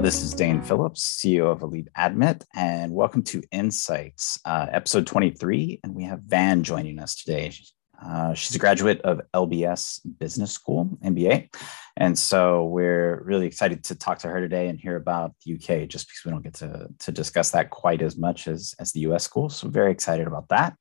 this is Dane Phillips, CEO of Elite Admit, and welcome to Insights, uh, episode 23. And we have Van joining us today. Uh, she's a graduate of LBS Business School, MBA. And so we're really excited to talk to her today and hear about the UK, just because we don't get to, to discuss that quite as much as, as the US school. So very excited about that.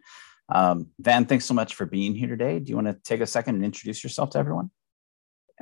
Um, Van, thanks so much for being here today. Do you want to take a second and introduce yourself to everyone?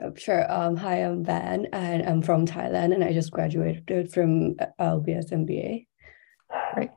Uh, sure. Um, hi, I'm Van, and I'm from Thailand, and I just graduated from uh, LBS MBA. Great.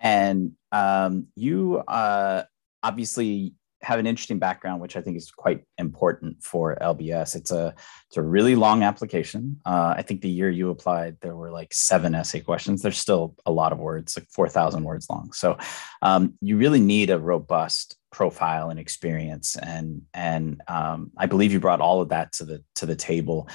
And um, you uh, obviously have an interesting background, which I think is quite important for LBS. It's a it's a really long application. Uh, I think the year you applied, there were like seven essay questions. There's still a lot of words, like four thousand words long. So um, you really need a robust profile and experience, and and um, I believe you brought all of that to the to the table.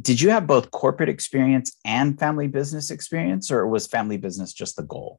did you have both corporate experience and family business experience, or was family business just the goal?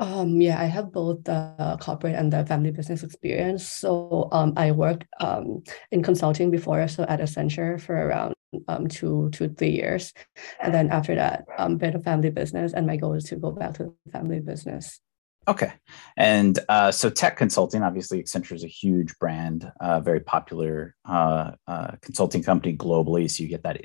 Um, yeah, I have both the corporate and the family business experience. So um, I worked um, in consulting before, so at Accenture for around um, two to three years. And then after that, um, bit of family business. And my goal is to go back to the family business. Okay. And uh, so tech consulting, obviously Accenture is a huge brand, uh, very popular uh, uh, consulting company globally. So you get that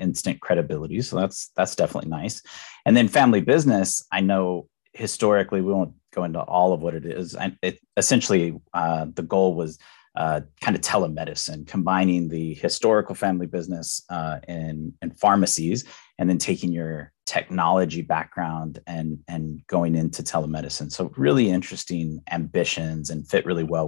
instant credibility. So that's that's definitely nice. And then family business, I know historically, we won't go into all of what it is. And it essentially uh, the goal was uh, kind of telemedicine, combining the historical family business uh, in pharmacies, and then taking your technology background and and going into telemedicine. So really interesting ambitions and fit really well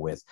with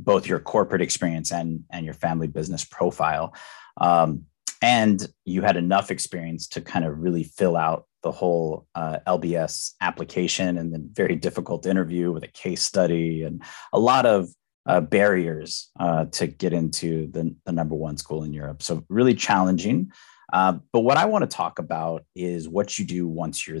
both your corporate experience and and your family business profile. Um, and you had enough experience to kind of really fill out the whole uh, LBS application and then very difficult interview with a case study and a lot of uh, barriers uh, to get into the, the, number one school in Europe. So really challenging. Uh, but what I want to talk about is what you do once you're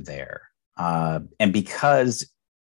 there. Uh, and because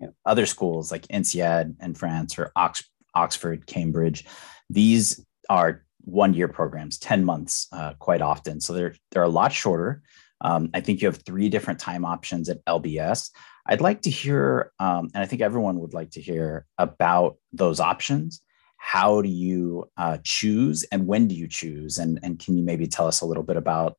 you know, other schools like INSEAD in France or Ox- Oxford, Cambridge, these are one year programs, 10 months uh, quite often. So they're, they're a lot shorter. Um, I think you have three different time options at LBS. I'd like to hear, um, and I think everyone would like to hear about those options. How do you uh, choose and when do you choose? And, and can you maybe tell us a little bit about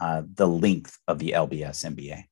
uh, the length of the LBS MBA?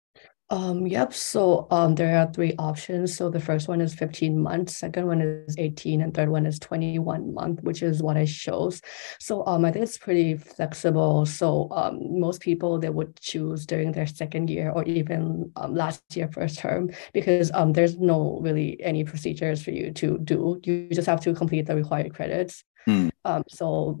Um, yep. So um, there are three options. So the first one is 15 months, second one is 18, and third one is 21 month, which is what I chose. So um, I think it's pretty flexible. So um, most people they would choose during their second year or even um, last year first term because um, there's no really any procedures for you to do. You just have to complete the required credits. Mm. Um, so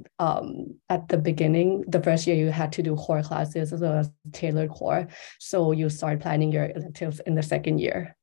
um, at the beginning, the first year you had to do core classes as well as tailored core. So you start planning your electives in the second year.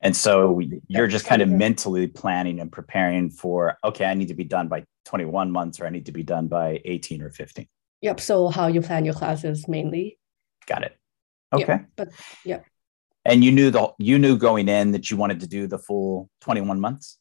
And so you're just kind of mentally planning and preparing for, okay, I need to be done by 21 months or I need to be done by 18 or 15. Yep. So how you plan your classes mainly. Got it. Okay. Yep. But yeah. And you knew the you knew going in that you wanted to do the full 21 months?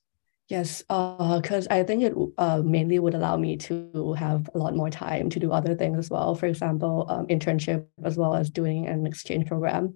Yes, because uh, I think it uh, mainly would allow me to have a lot more time to do other things as well. For example, um, internship as well as doing an exchange program.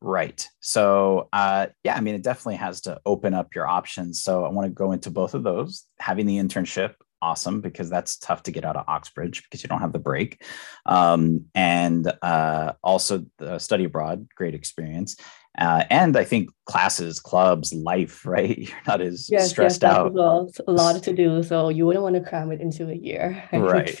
Right. So, uh, yeah, I mean, it definitely has to open up your options. So, I want to go into both of those. Having the internship, awesome, because that's tough to get out of Oxbridge because you don't have the break. Um, and uh, also the study abroad, great experience. Uh, and I think classes, clubs, life, right? You're not as yes, stressed yes, out. Well. A lot to do, so you wouldn't want to cram it into a year. right.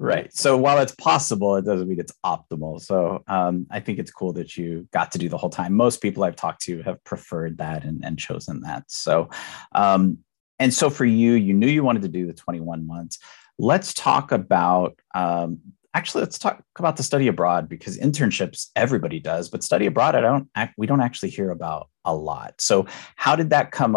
Right. So while it's possible, it doesn't mean it's optimal. So um, I think it's cool that you got to do the whole time. Most people I've talked to have preferred that and, and chosen that. So, um, and so for you, you knew you wanted to do the 21 months. Let's talk about um, actually let's talk about the study abroad because internships everybody does but study abroad i don't we don't actually hear about a lot so how did that come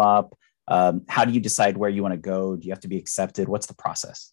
up um, how do you decide where you want to go do you have to be accepted what's the process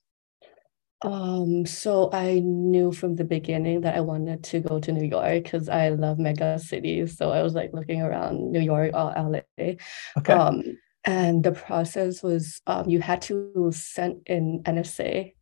um, so I knew from the beginning that I wanted to go to New York because I love mega cities. So I was like looking around New York or LA. Okay. Um, and the process was um, you had to send in an essay.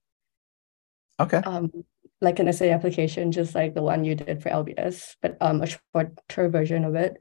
Okay. Um, like an essay application, just like the one you did for LBS, but um, a shorter version of it.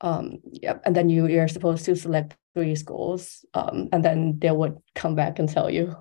Um, yep. And then you you're supposed to select three schools, um, and then they would come back and tell you.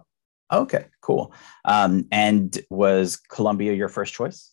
Okay, cool. Um, and was Columbia your first choice?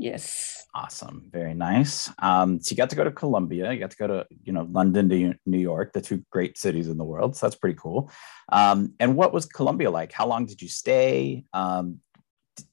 Yes. Awesome. Very nice. Um, so you got to go to Columbia. You got to go to, you know, London to New York, the two great cities in the world. So that's pretty cool. Um, and what was Columbia like? How long did you stay? Um,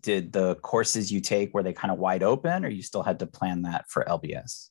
did the courses you take were they kind of wide open, or you still had to plan that for LBS?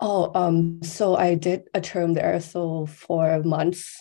Oh, um, so I did a term there, so four months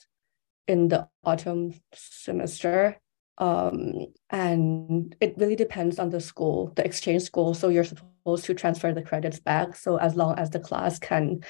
in the autumn semester. Um, and it really depends on the school, the exchange school. So you're supposed to transfer the credits back. So as long as the class can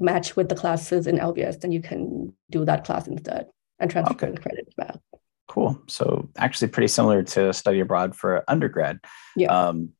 match with the classes in LBS, then you can do that class instead and transfer okay. the credits back. Cool. So actually pretty similar to study abroad for undergrad. Yeah. Um,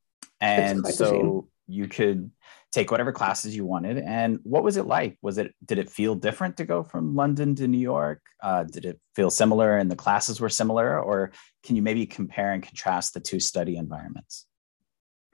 and so you could take whatever classes you wanted. And what was it like? Was it did it feel different to go from London to New York? Uh, did it feel similar and the classes were similar, or can you maybe compare and contrast the two study environments?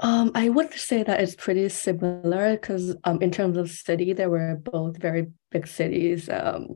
Um, I would say that it's pretty similar because um, in terms of city, they were both very big cities, um,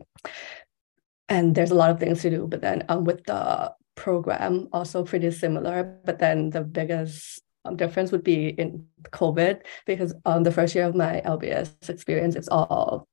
and there's a lot of things to do. But then um, with the program, also pretty similar. But then the biggest um, difference would be in COVID because um, the first year of my LBS experience, it's all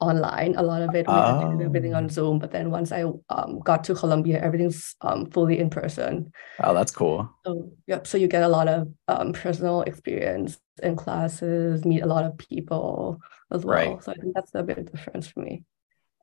online. A lot of it, we had to do everything on oh. Zoom. But then once I um, got to Columbia, everything's um, fully in person. Oh, that's cool. So, yep. So you get a lot of um, personal experience in classes, meet a lot of people as well. Right. So I think that's the big difference for me.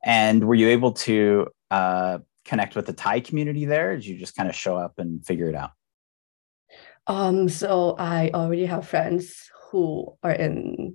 And were you able to uh, connect with the Thai community there? did you just kind of show up and figure it out? Um, so I already have friends who are in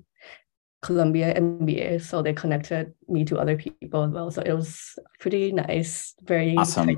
Columbia MBA, so they connected me to other people as well. So it was pretty nice, very awesome.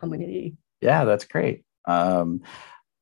community. Yeah, that's great. Um,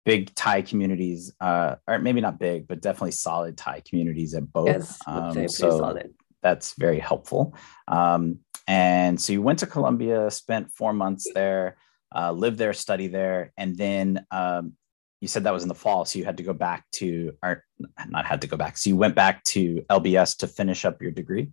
big Thai communities, uh, or maybe not big, but definitely solid Thai communities at both. Yes, um, so solid. That's very helpful. Um, and so you went to Columbia, spent four months there, uh, lived there, study there, and then um, you said that was in the fall, so you had to go back to, or not had to go back. So you went back to LBS to finish up your degree.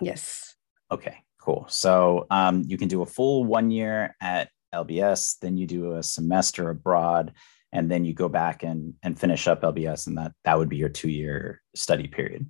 Yes. Okay, cool. So um, you can do a full one year at LBS, then you do a semester abroad, and then you go back and and finish up LBS, and that that would be your two year study period.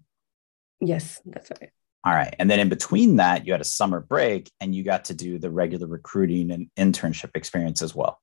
Yes, that's right. All right. And then in between that, you had a summer break and you got to do the regular recruiting and internship experience as well.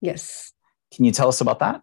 Yes. Can you tell us about that?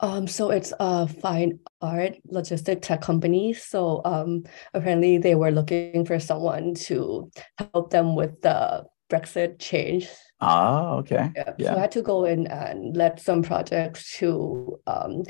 Um, so it's a fine art logistic tech company. So um, apparently they were looking for someone to help them with the Brexit change. Ah, okay. Yeah. yeah. So I had to go in and lead some projects to um,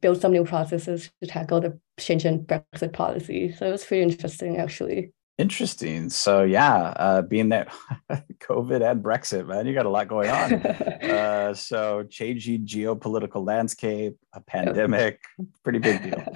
build some new processes to tackle the change in Brexit policy. So it was pretty interesting, actually. Interesting. So yeah, uh, being that COVID and Brexit, man, you got a lot going on. uh, so changing geopolitical landscape, a pandemic, pretty big deal.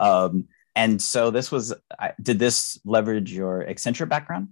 Um, and so this was, did this leverage your Accenture background?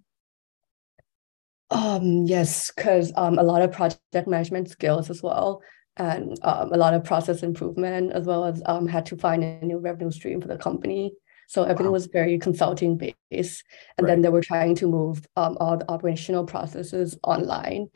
Um, yes, because um, a lot of project management skills as well, and um, a lot of process improvement, as well as um, had to find a new revenue stream for the company. So everything wow. was very consulting based. And right. then they were trying to move um, all the operational processes online,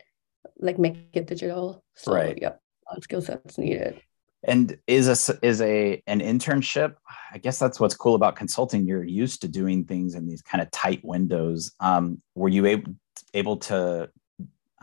like make it digital. So right. yeah, skill sets needed. And is a is a an internship? I guess that's what's cool about consulting. You're used to doing things in these kind of tight windows. Um, were you able able to,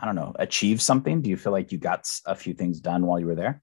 I don't know, achieve something? Do you feel like you got a few things done while you were there?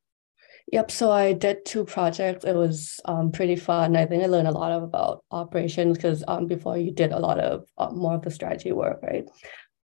Yep. So I did two projects. It was um, pretty fun. I think I learned a lot about operations because um, before you did a lot of uh, more of the strategy work, right?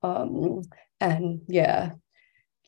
Um, and yeah,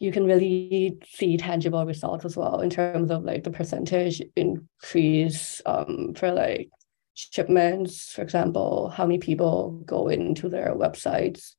you can really see tangible results as well in terms of like the percentage increase um, for like shipments, for example, how many people go into their websites.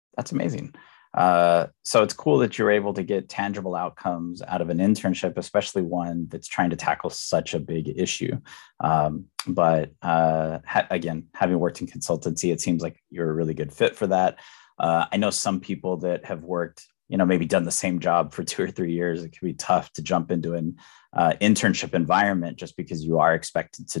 That's amazing. Uh, so it's cool that you're able to get tangible outcomes out of an internship, especially one that's trying to tackle such a big issue. Um, but uh, ha- again, having worked in consultancy, it seems like you're a really good fit for that. Uh, I know some people that have worked you know maybe done the same job for two or three years it can be tough to jump into an uh, internship environment just because you are expected to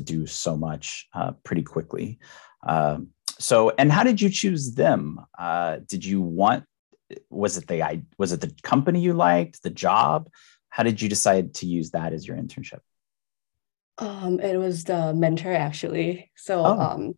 do so much uh, pretty quickly um, so and how did you choose them uh, did you want was it the i was it the company you liked the job how did you decide to use that as your internship um, it was the mentor actually. So oh. um,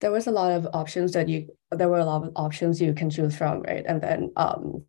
there was a lot of options that you there were a lot of options you can choose from, right? And then um,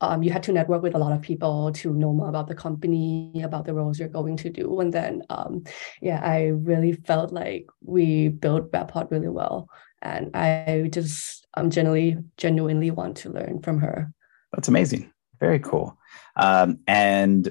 um, you had to network with a lot of people to know more about the company, about the roles you're going to do. And then, um, yeah, I really felt like we built Rapport really well. And I just um, generally, genuinely want to learn from her. That's amazing. Very cool. Um, and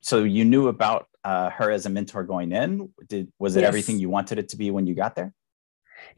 so you knew about uh, her as a mentor going in? Did was it yes. everything you wanted it to be when you got there?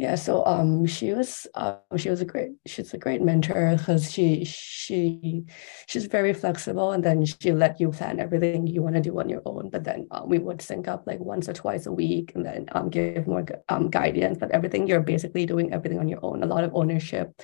Yeah, so um, she was uh, she was a great she's a great mentor because she she she's very flexible and then she let you plan everything you want to do on your own. But then um, we would sync up like once or twice a week and then um, give more um, guidance. But everything you're basically doing everything on your own. A lot of ownership.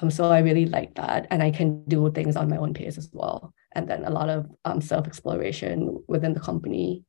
Um, so I really like that, and I can do things on my own pace as well and then a lot of um, self exploration within the company.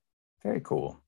Very cool.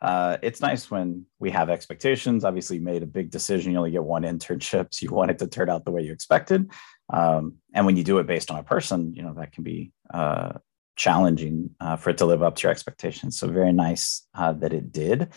Uh, it's nice when we have expectations. Obviously, you made a big decision. You only get one internship, so you want it to turn out the way you expected. Um, and when you do it based on a person, you know that can be uh, challenging uh, for it to live up to your expectations. So very nice uh, that it did.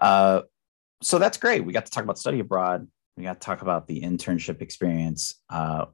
Uh, so that's great. We got to talk about study abroad we got to talk about the internship experience. Uh,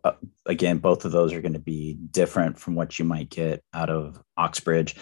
again, both of those are going to be different from what you might get out of Oxbridge.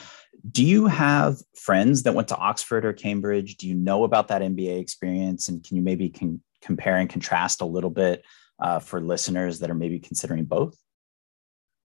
Do you have friends that went to Oxford or Cambridge? Do you know about that MBA experience? And can you maybe can compare and contrast a little bit uh, for listeners that are maybe considering both?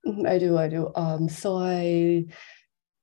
Mm-hmm, I do, I do. Um, so I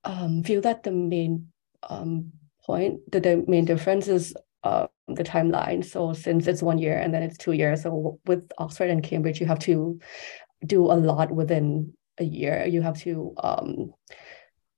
um, feel that the main um, point, the, the main difference is uh, the timeline. So since it's one year and then it's two years, so with Oxford and Cambridge, you have to do a lot within a year. You have to um,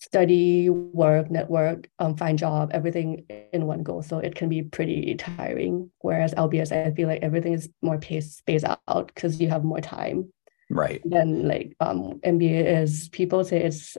study, work, network, um, find job, everything in one go. So it can be pretty tiring. Whereas LBS, I feel like everything is more paced, spaced out because you have more time. Right. Then like um, MBA is people say it's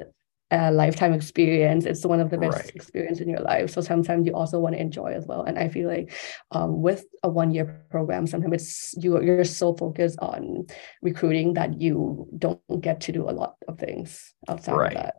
a lifetime experience. It's one of the best right. experience in your life. So sometimes you also want to enjoy as well. And I feel like um, with a one year program, sometimes it's you you're so focused on recruiting that you don't get to do a lot of things outside right. of that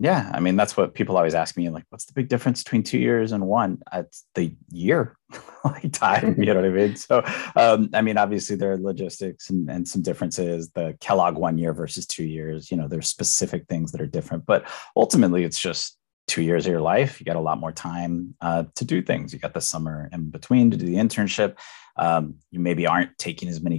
yeah i mean that's what people always ask me like what's the big difference between two years and one? It's the year like time you know what i mean? So um, i mean obviously there are logistics and, and some differences the kellogg one year versus two years you know there's specific things that are different but ultimately it's just two years of your life you got a lot more time uh, to do things. You got the summer in between to do the internship um, you maybe aren't taking as many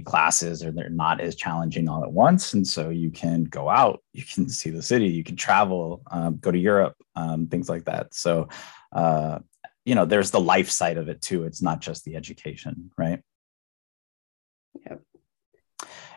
classes or they're not as challenging all at once. And so you can go out you can see the city you can travel um, go to europe um, things like that. So uh, you know there's the life side of it too. It's not just the education right? Yep.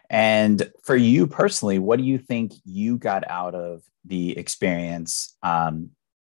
and for you personally what do you think you got out of the experience um,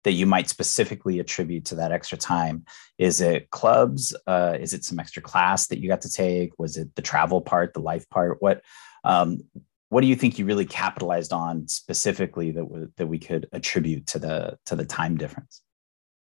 that you might specifically attribute to that extra time? Is it clubs? Uh, is it some extra class that you got to take? Was it the travel part, the life part? What um, what do you think you really capitalized on specifically that w- that we could attribute to the to the time difference?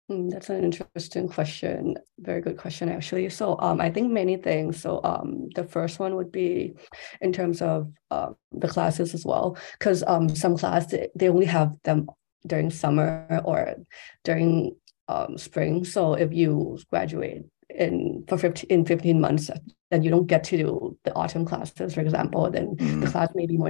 Mm, that's an interesting question. Very good question, actually. So, um, I think many things. So, um, the first one would be in terms of uh, the classes as well, because um, some class they, they only have them during summer or during um, spring. So if you graduate in for 15 in 15 months then you don't get to do the autumn classes for example then mm. the class may be more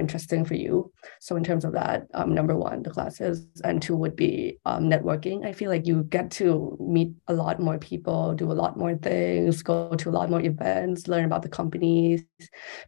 interesting for you so in terms of that um, number one the classes and two would be um, networking i feel like you get to meet a lot more people do a lot more things go to a lot more events learn about the companies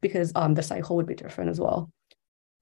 because um, the cycle would be different as well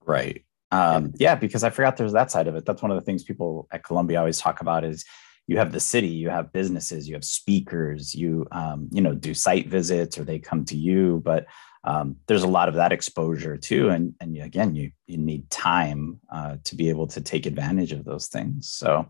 right um, yeah, because I forgot there's that side of it. That's one of the things people at Columbia always talk about is you have the city, you have businesses, you have speakers, you um, you know do site visits or they come to you, but um, there's a lot of that exposure too. And and again, you you need time uh, to be able to take advantage of those things. So,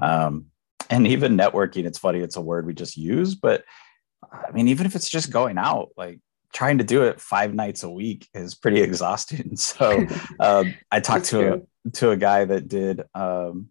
um, and even networking, it's funny, it's a word we just use, but I mean, even if it's just going out, like trying to do it five nights a week is pretty exhausting. So um, I talked to a, to a guy that did um,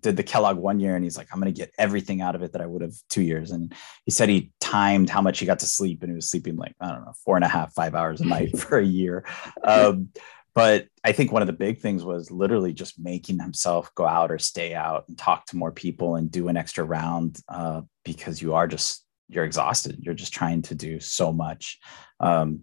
did the Kellogg one year, and he's like, I'm going to get everything out of it that I would have two years. And he said he timed how much he got to sleep, and he was sleeping like I don't know four and a half, five hours a night for a year. Um, but I think one of the big things was literally just making himself go out or stay out and talk to more people and do an extra round uh, because you are just you're exhausted. You're just trying to do so much. Um,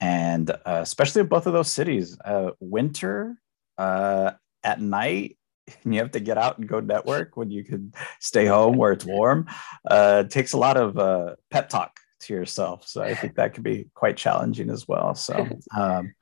and uh, especially in both of those cities, uh, winter uh, at night, and you have to get out and go network when you can stay home where it's warm. Uh, takes a lot of uh, pep talk to yourself. So I think that could be quite challenging as well. So, um,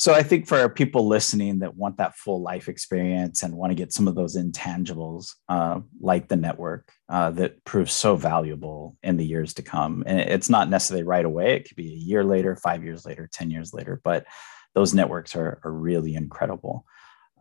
so I think for people listening that want that full life experience and want to get some of those intangibles, uh, like the network, uh, that proves so valuable in the years to come. And it's not necessarily right away. It could be a year later, five years later, ten years later. But those networks are, are really incredible.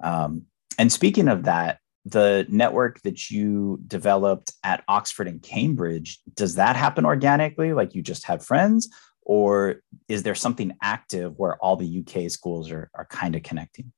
Um, and speaking of that, the network that you developed at Oxford and Cambridge, does that happen organically? Like you just have friends, or is there something active where all the UK schools are, are kind of connecting?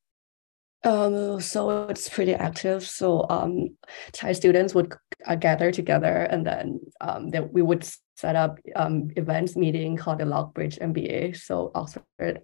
Um, so it's pretty active. So um, Thai students would uh, gather together and then um, we would set up um, events meeting called the Loxbridge MBA. So Oxford,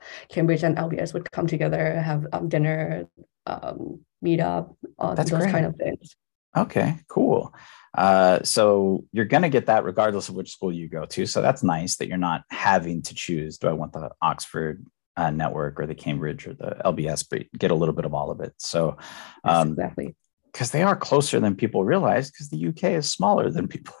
Cambridge, and LBS would come together, have um, dinner, um, meet up, uh, those great. kind of things. Okay, cool. Uh, so you're going to get that regardless of which school you go to. So that's nice that you're not having to choose do I want the Oxford uh, network or the Cambridge or the LBS, but get a little bit of all of it. So, um, exactly. Because they are closer than people realize, because the UK is smaller than people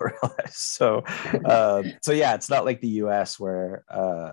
realize. So, uh, so yeah, it's not like the US where uh,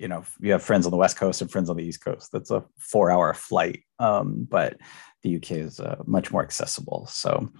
you know you have friends on the West Coast and friends on the East Coast. That's a four-hour flight, um, but the UK is uh, much more accessible. So,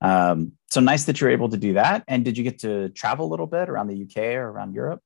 um, so nice that you're able to do that. And did you get to travel a little bit around the UK or around Europe?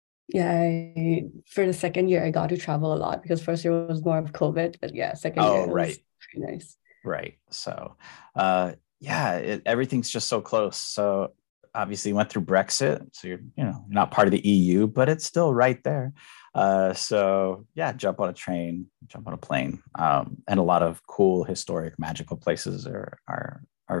Yeah, I, for the second year, I got to travel a lot because first year was more of COVID, but yeah, second oh, year right. pretty nice. Right. So, uh, yeah, it, everything's just so close. So obviously you went through Brexit, so you're you know not part of the EU, but it's still right there. Uh, so yeah, jump on a train, jump on a plane, um, and a lot of cool, historic, magical places are are are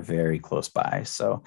very close by. So,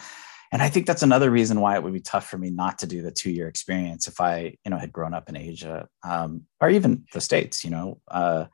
and I think that's another reason why it would be tough for me not to do the two year experience if I, you know, had grown up in Asia um, or even the States, you know. Uh,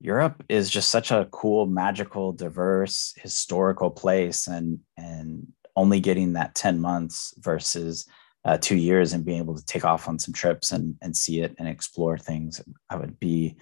Europe is just such a cool, magical, diverse, historical place, and and only getting that ten months versus uh, two years and being able to take off on some trips and and see it and explore things, I would be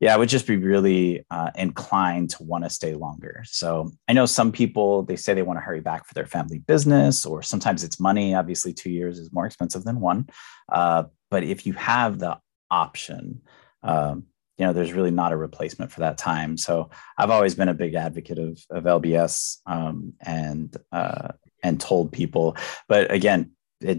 yeah, I would just be really uh, inclined to want to stay longer. So I know some people they say they want to hurry back for their family business, or sometimes it's money. Obviously, two years is more expensive than one. Uh, but if you have the option, um, you know, there's really not a replacement for that time. So I've always been a big advocate of of LBS um, and uh, and told people. But again, it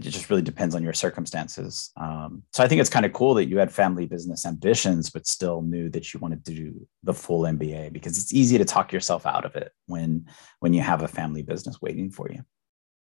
just really depends on your circumstances. Um, so I think it's kind of cool that you had family business ambitions, but still knew that you wanted to do the full MBA because it's easy to talk yourself out of it when when you have a family business waiting for you.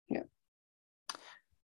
Yeah.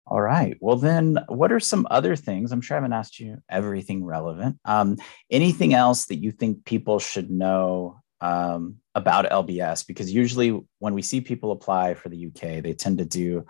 All right. Well, then, what are some other things? I'm sure I haven't asked you everything relevant. Um, anything else that you think people should know um, about LBS? Because usually, when we see people apply for the UK, they tend to do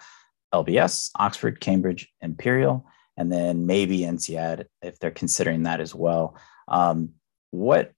LBS, Oxford, Cambridge, Imperial, and then maybe INSEAD if they're considering that as well. Um, what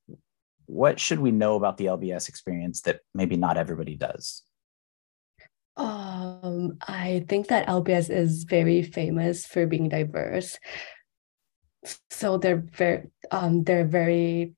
what should we know about the LBS experience that maybe not everybody does? Um, I think that LBS is very famous for being diverse. So they're very um, they're very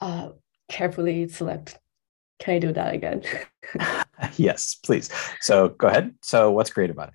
uh, carefully select. Can I do that again? yes, please. So go ahead. So what's great about it?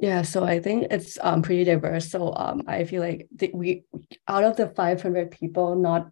Yeah, so I think it's um pretty diverse. So um I feel like the, we out of the 500 people, not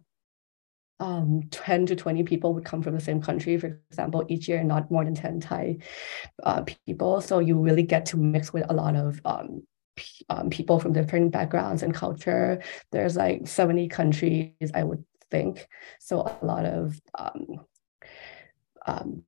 um 10 to 20 people would come from the same country. For example, each year, not more than 10 Thai uh, people. So you really get to mix with a lot of um, um, people from different backgrounds and culture. There's like 70 countries, I would think. So a lot of um, um,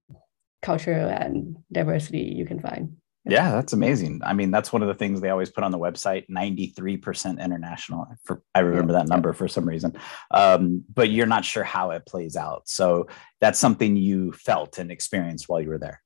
culture and diversity you can find. Yeah, that's amazing. I mean, that's one of the things they always put on the website 93% international. For, I remember yeah, that number yeah. for some reason. Um, but you're not sure how it plays out. So that's something you felt and experienced while you were there.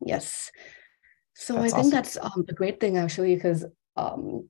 Yes. So that's I think awesome. that's um, a great thing actually, because um,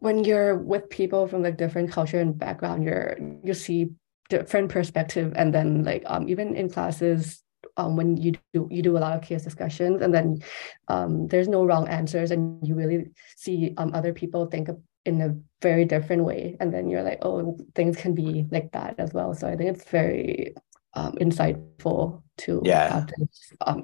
when you're with people from like different culture and background, you're you see different perspective, and then like um, even in classes, um, when you do you do a lot of case discussions and then um, there's no wrong answers and you really see um, other people think in a very different way. And then you're like oh things can be like that as well. So i think it's very um, insightful to yeah. have this um,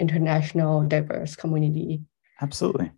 international diverse community. Absolutely.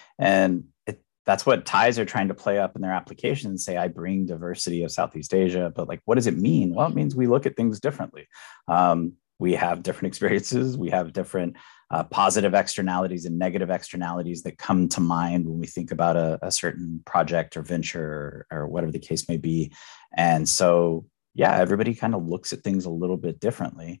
And it, that's what Thais are trying to play up in their application and say i bring diversity of southeast asia but like what does it mean? Well it means we look at things differently. Um, we have different experiences we have different uh, positive externalities and negative externalities that come to mind when we think about a, a certain project or venture or, or, whatever the case may be and so yeah everybody kind of looks at things a little bit differently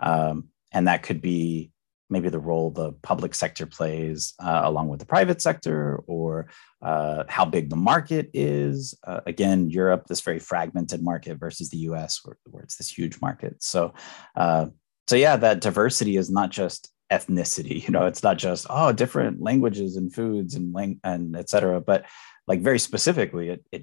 um, and that could be maybe the role the public sector plays uh, along with the private sector or uh, how big the market is. Uh, again, Europe, this very fragmented market versus the US, where, where it's this huge market. So uh, so yeah that diversity is not just ethnicity you know it's not just oh different languages and foods and lang- and etc but like very specifically it, it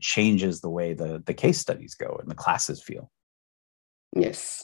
changes the way the the case studies go and the classes feel. Yes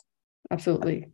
absolutely.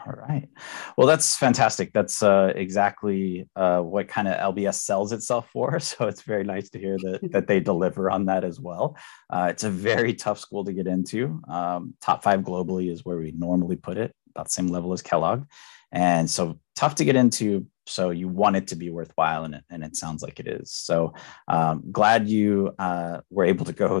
All right. Well that's fantastic. That's uh, exactly uh, what kind of lbs sells itself for. So it's very nice to hear that that they deliver on that as well. Uh, it's a very tough school to get into. Um, top five globally is where we normally put it the same level as Kellogg. And so tough to get into. So you want it to be worthwhile, and it, and it sounds like it is. So um, glad you uh, were able to go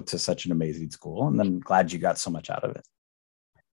to such an amazing school, and then glad you got so much out of it.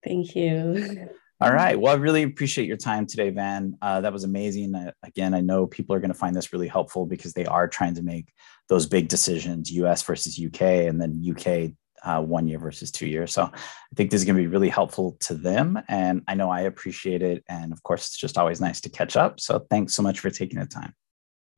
Thank you. All right. Well, I really appreciate your time today, Van. Uh, that was amazing. Uh, again, I know people are going to find this really helpful because they are trying to make those big decisions, US versus UK, and then UK uh, one year versus two years. So I think this is going to be really helpful to them. And I know I appreciate it. And of course, it's just always nice to catch up. So thanks so much for taking the time.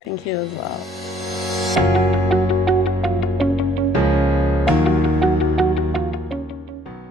Thank you as well.